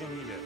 جميلة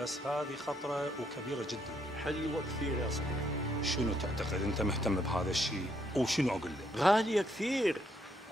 بس هذه خطرة وكبيرة جدا. حلوة كثير يا صديقي شنو تعتقد أنت مهتم بهذا الشيء؟ وشنو أقول لك؟ غالية كثير.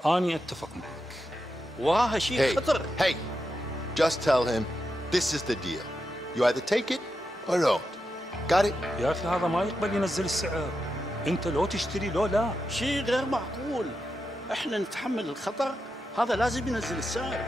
أني أتفق معك. وراها شيء Hey, خطر. hey, just tell him this is the deal. You either take it or don't. Got it? يا أخي هذا ما يقبل ينزل السعر. أنت لو تشتري لو لا. شيء غير معقول. إحنا نتحمل الخطر. هذا لازم ينزل السعر.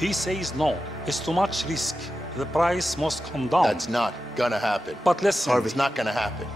He says no. It's too much risk. The price must come down That's not gonna happen. but listen It's not gonna happen.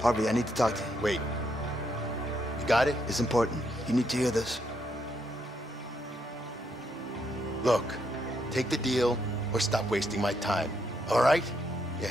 Harvey, I need to talk to you. Wait. You got it? It's important. You need to hear this. Look, take the deal or stop wasting my time. All right? Yeah.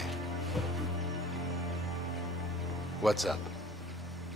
What's up?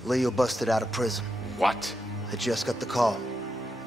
Leo busted out of prison. What? I just got the call.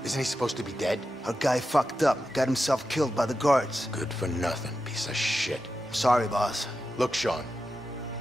Isn't he supposed to be dead? Our guy fucked up, got himself killed by the guards. Good for nothing, piece of shit. Sorry, boss. Look, Sean,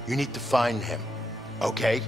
you need to find him, okay?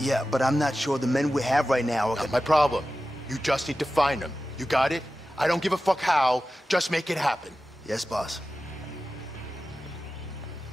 Yeah, but I'm not sure the men we have right now are Not my problem. You just need to find him. You got it? I don't give a fuck how, just make it happen. Yes, boss.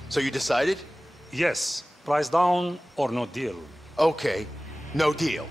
So you decided? yes price down or no deal Okay, no deal.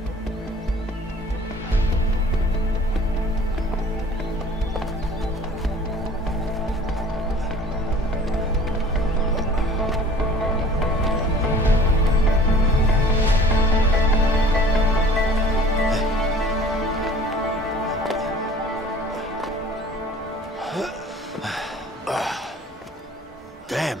Damn.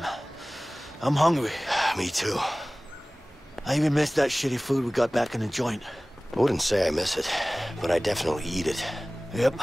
I'm hungry. Me too. I even miss that shitty food we got back in the joint. I wouldn't say I miss it, but I definitely eat it. Yep.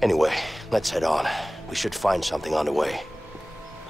Anyway, let's head on. We should find something on the way.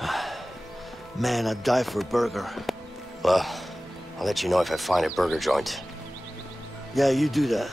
Man, I'd die for a burger. Well, I'll let you know if I find a burger joint. Yeah, you do that.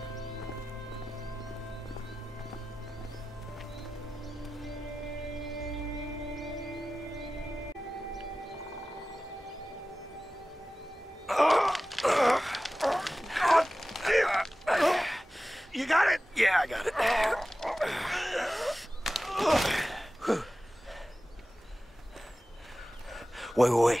Wait, wait, wait.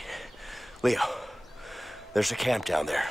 Leo, there's a camp down there.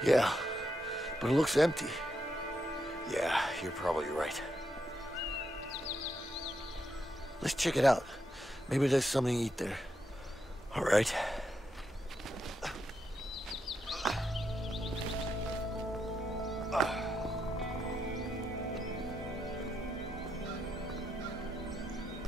Yeah. But it looks empty. Yeah, you're probably right. Let's check it out. Maybe there's something to eat there. All right.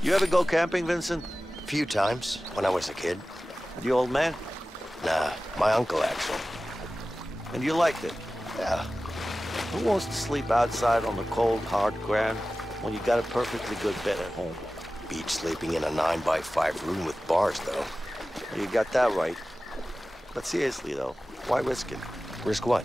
You ever go camping, Vincent? A few times when I was a kid. The old man? Nah, my uncle actually. And you liked it? Yeah. Who wants to sleep outside on the cold, hard ground when you got a perfectly good bed at home? Beach sleeping in a 9 by 5 room with bars, though. You got that right. But seriously, though, why risk it? Risk what?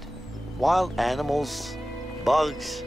Wild animals, bugs,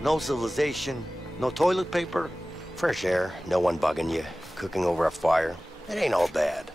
no civilization, no toilet paper. Fresh air, no one bugging you, cooking over a fire. It ain't all bad.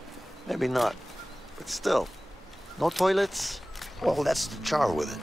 Maybe not. But still, no toilets? Well, that's the charm with it.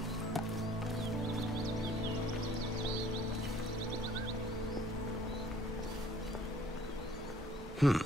Hmm.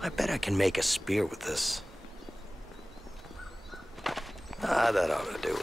I bet I can make a spear with this. Ah, that ought to do.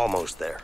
Almost there.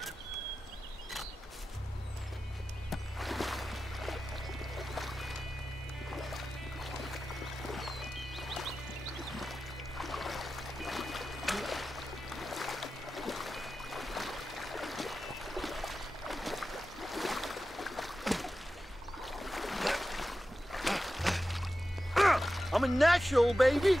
I'm a natural, baby.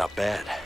Not bad.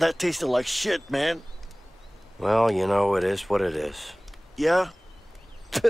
That tasted like shit, man. Well, you know, it is what it is. Yeah?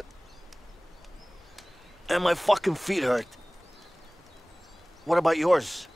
and my fucking feet hurt. What about yours?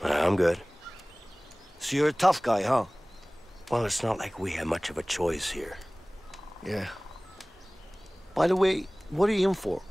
I'm good. So you're a tough guy, huh? Well, it's not like we have much of a choice here. Yeah. By the way, what are you in for?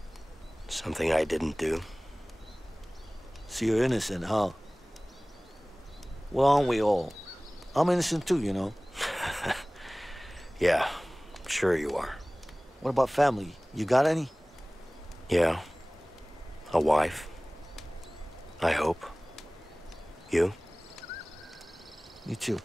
Something I didn't do. So you're innocent, huh? Well, aren't we all? I'm innocent too, you know. Yeah, sure you are. What about family? You got any? Yeah. A wife. I hope. You? Me too.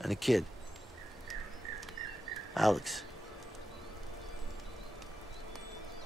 And a kid. Alex.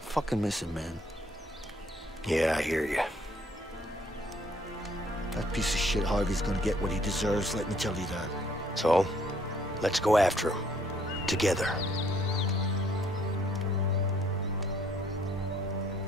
Fucking missing, man. Yeah, I hear you. That piece of shit Harvey's gonna get what he deserves, let me tell you that. So, let's go after him. Together.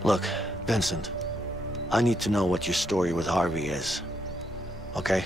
Look, Vincent, I need to know what your story with Harvey is. Okay?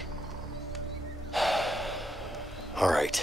All right.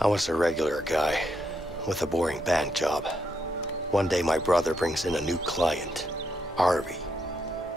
I was a regular guy with a boring bank job. One day my brother brings in a new client, Harvey.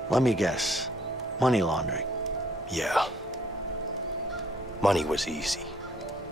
Let me guess. Money laundering. Yeah. Money was easy,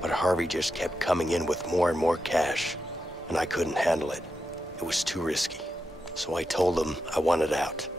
but Harvey just kept coming in with more and more cash, and I couldn't handle it. It was too risky, so I told him I wanted out.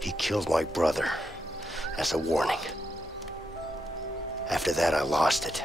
He killed my brother as a warning. After that, I lost it.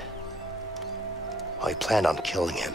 I planned on killing him,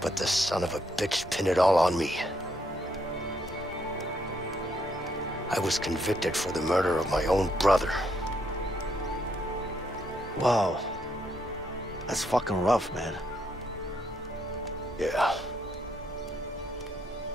but the son of a bitch pinned it all on me. I was convicted for the murder of my own brother. Wow. That's fucking rough, man. Yeah.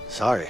Sorry.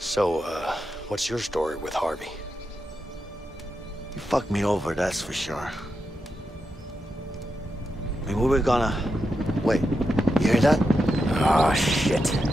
So, uh, what's your story with Harvey? You fucked me over, that's for sure. I mean, we were gonna... Wait, you hear that? Ah, shit.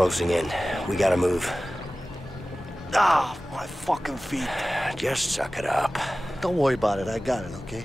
Closing in. We gotta move. Ah, my fucking feet. Just suck it up. Don't worry about it, I got it, okay?